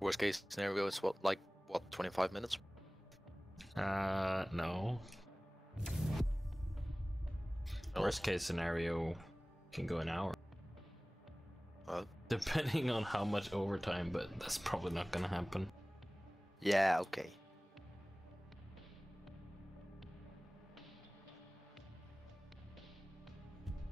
Worst case scenario is what, like, what, 25 minutes? Uh, no. No? Worst case scenario can go an hour. Uh, Depending on how much overtime, but that's probably not gonna happen. yeah, okay.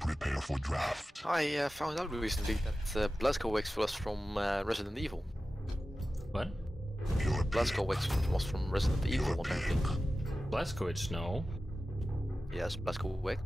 Prepare for draft. I uh, found out recently that uh, for us from uh, Resident Evil. What? Your pick. Blazkowicz was from Resident Evil, Your apparently. pick. Blazkowicz, no. Yes, Blazkowicz.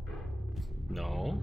No.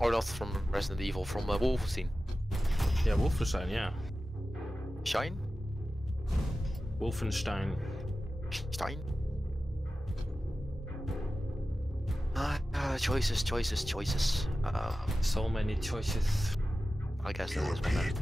Or not from Resident Evil, from uh, Wolfenstein. Yeah, Wolfenstein, yeah. Shine? Wolfenstein. Stein? Ah, uh, choices, choices, choices. Uh, So many choices. I guess that was one. then.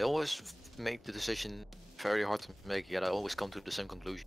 I always make the decision very hard to make, yet I always come to the same conclusion.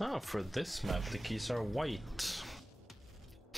Oh, for this map, the keys are white.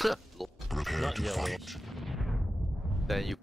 Not yellow. fight. Then you.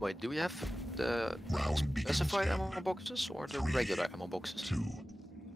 Wait, do we have the Round specified ammo boxes or the Three. regular ammo boxes? two.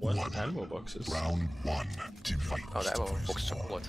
What One. ammo boxes? Round one. Device. Oh, the ammo boxes are what?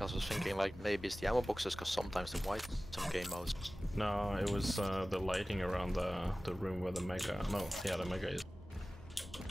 I was thinking like maybe it's the ammo boxes because sometimes the white in some game modes. No, it was uh, the lighting around the the room where the mega. No, yeah, the mega is.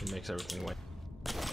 It makes everything white.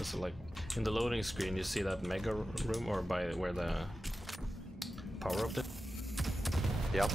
It's like in the loading screen, you see that mega room, or by where the power up is. Yep.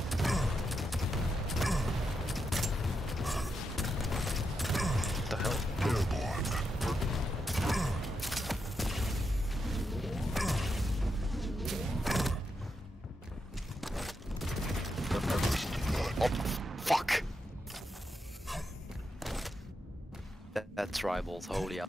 Rivals, holy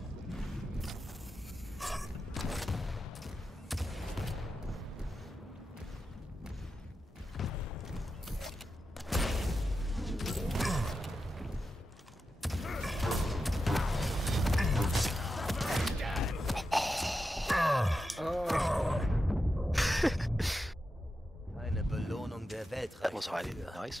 Nice.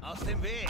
Aus dem Weg!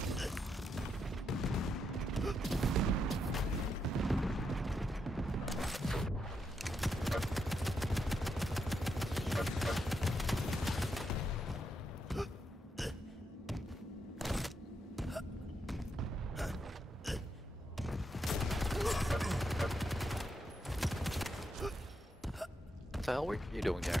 Hell were you doing there?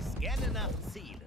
Scanne nach Zielen.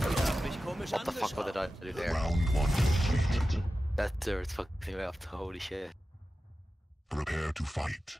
Ihr habt mich komisch What the fuck what did angeschaut. I do there? Round one completed. That dirt fucked me up, holy shit. Prepare to fight.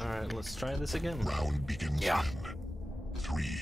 All right, let's try this again. Round begins Yeah. in three,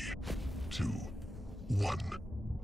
two, one.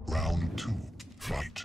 Round two. Fight.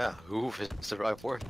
Yeah, hoof is the right word.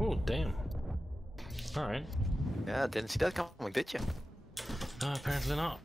Oh, damn. Alright. Yeah, didn't see that coming, did you? No, apparently not.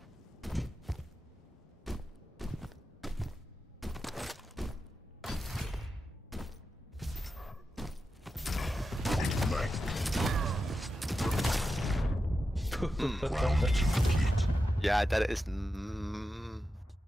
Point blank. Round two complete. Yeah, that is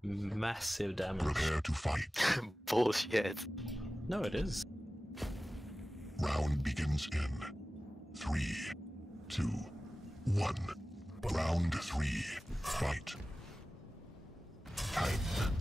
Massive damage. Prepare to fight. bullshit. No, it is. Round begins in three, two, one. Round three. Fight. Time.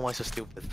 Am I so stupid?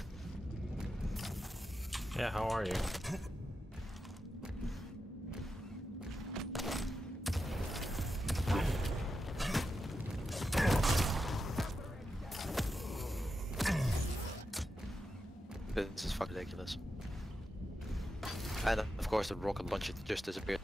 Yeah, how are you? This is fucking ridiculous. And of course the rocket launcher just disappeared.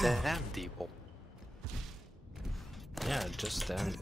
Damn Depot. Yeah, just stand.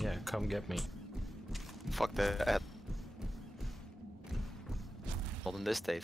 Yeah, come get me. Fuck that. Not in this state.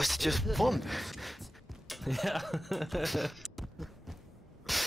It's just one. Yeah.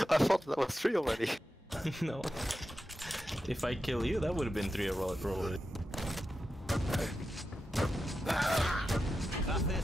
I thought that was three already. no. If I kill you, that would have been three roll already. Waffe.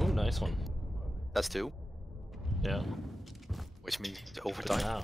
Oh, nice one. That's two, Yeah. which means overtime.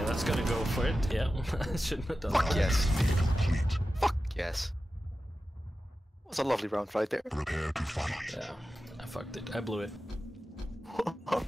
Okay, that's gonna go for it. Yeah, shouldn't have done Fuck that. yes. Fuck yes. was a lovely round right there. Prepare to fight. Yeah, I fucked it. I blew it.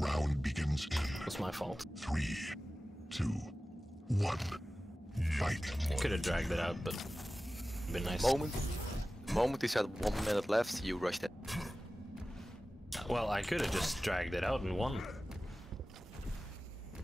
Round begins in It was my fault. three, two, one. Fight. Could have dragged it out, but it'd been nice. moment, the moment he said one minute left, you rushed it. Well, I could have just dragged it out and won.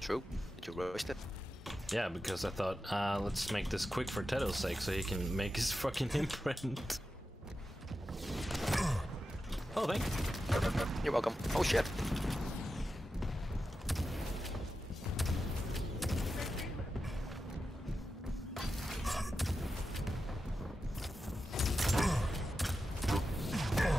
True. Did you rush it? Yeah, because I thought, uh, let's make this quick for Teddo's sake so he can make his fucking imprint. Oh, thank you. You're welcome. Oh shit.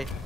は。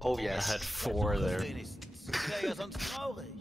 Oh yeah, I had four there. Wenigstens. Wäre ja sonst traurig.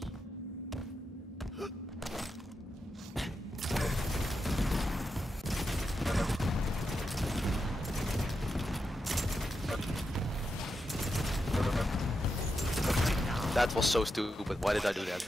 That was so stupid. Why did I do that?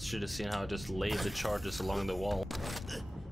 Should have seen how I just laid the charges along the wall.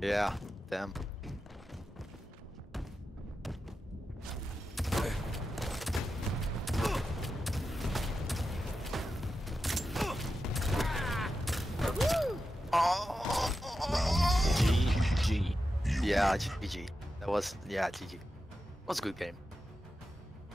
yeah. Damn. Yeah, GG. That was yeah, GG. Was a good game.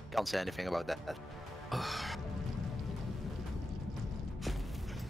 Can't say anything about that.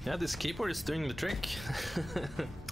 Yeah, this keyboard is doing the trick.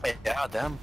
Yeah, damn.